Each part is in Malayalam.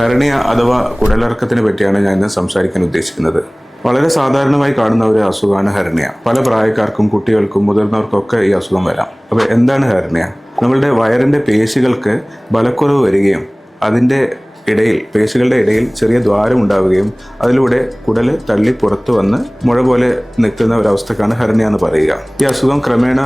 ഹെർണിയ അഥവാ കുടലിറക്കത്തിനെ പറ്റിയാണ് ഞാൻ ഇന്ന് സംസാരിക്കാൻ ഉദ്ദേശിക്കുന്നത്. വളരെ സാധാരണമായി കാണുന്ന ഒരു അസുഖമാണ് ഹെർണിയ പല പ്രായക്കാർക്കും കുട്ടികൾക്കും മുതിർന്നവർക്കൊക്കെ ഈ അസുഖം വരാം. അപ്പോൾ എന്താണ് ഹെർണിയ നമ്മളുടെ വയറിന്റെ പേശികൾക്ക് ബലക്കുറവ് വരികയും അതിന്റെ ഇടയിൽ പേശികളുടെ ഇടയിൽ ചെറിയ ദ്വാരം ഉണ്ടാവുകയും അതിലൂടെ കുടൽ തള്ളി പുറത്തു വന്ന് മുഴ പോലെ നിൽക്കുന്ന ഒരവസ്ഥക്കാണ് ഹെർണിയ എന്ന് പറയുക. ഈ അസുഖം ക്രമേണ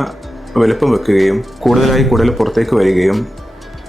വലുപ്പം വെക്കുകയും കൂടുതലായി കുടൽ പുറത്തേക്ക് വരികയും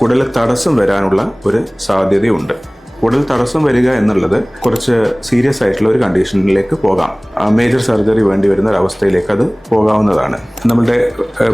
കുടൽ തടസ്സം വരാനുള്ള ഒരു സാധ്യതയുണ്ട്. കുടൽ തടസ്സം വരിക എന്നുള്ളത് കുറച്ച് സീരിയസ് ആയിട്ടുള്ള ഒരു കണ്ടീഷനിലേക്ക് പോകാം. മേജർ സർജറി വേണ്ടി വരുന്ന ഒരു അവസ്ഥയിലേക്ക് അത് പോകാവുന്നതാണ്. നമ്മളുടെ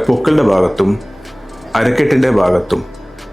പൊക്കളുടെ ഭാഗത്തും അരക്കെട്ടിന്റെ ഭാഗത്തും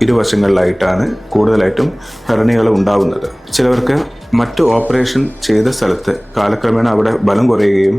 ഇരുവശങ്ങളിലായിട്ടാണ് കൂടുതലായിട്ടും ഹെർണികൾ ഉണ്ടാവുന്നത്. ചിലവർക്ക് മറ്റു ഓപ്പറേഷൻ ചെയ്ത സ്ഥലത്ത് കാലക്രമേണ അവിടെ ബലം കുറയുകയും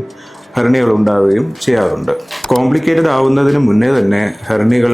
ഹെർണികൾ ഉണ്ടാവുകയും ചെയ്യാറുണ്ട്. കോംപ്ലിക്കേറ്റഡ് ആവുന്നതിന് മുന്നേ തന്നെ ഹെർണികൾ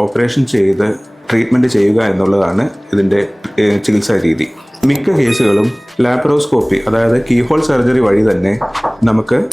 ഓപ്പറേഷൻ ചെയ്ത് ട്രീറ്റ്മെന്റ് ചെയ്യുക എന്നുള്ളതാണ് ഇതിന്റെ ചികിത്സാ രീതി. മിക്ക കേസുകളും ലാപ്രോസ്കോപ്പി അതായത് കീഹോൾ സർജറി വഴി തന്നെ നമുക്ക്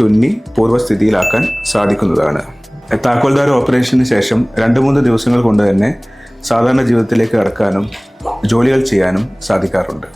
തുന്നി പൂർവസ്ഥിതിയിലാക്കാൻ സാധിക്കുന്നതാണ്. താക്കോൽദാര ഓപ്പറേഷന് ശേഷം രണ്ട് മൂന്ന് ദിവസങ്ങൾ കൊണ്ട് തന്നെ സാധാരണ ജീവിതത്തിലേക്ക് കടക്കാനും ജോലികൾ ചെയ്യാനും സാധിക്കാറുണ്ട്.